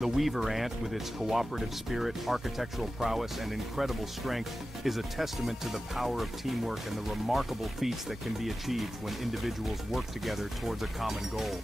The weaver ant, with its cooperative spirit, architectural prowess, and incredible strength, is a testament to the power of teamwork and the remarkable feats that can be achieved when individuals work together towards a common goal.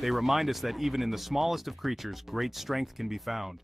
They remind us that even in the smallest of creatures, great strength can be found.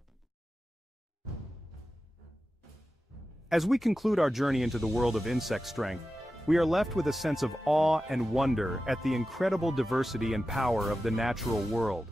As we conclude our journey into the world of insect strength, we are left with a sense of awe and wonder at the incredible diversity and power of the natural world.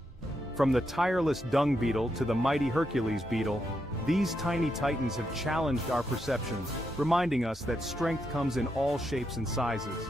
From the tireless dung beetle to the mighty Hercules beetle, these tiny titans have challenged our perceptions, reminding us that strength comes in all shapes and sizes.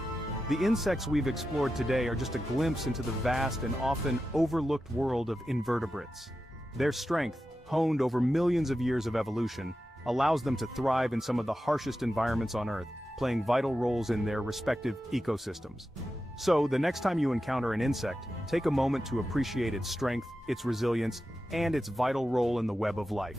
The insects we've explored today are just a glimpse into the vast and often overlooked world of invertebrates. Their strength, honed over millions of years of evolution, allows them to thrive in some of the harshest environments on Earth, playing vital roles in their respective ecosystems. So, the next time you encounter an insect, take a moment to appreciate its strength, its resilience, and its vital role in the web of life.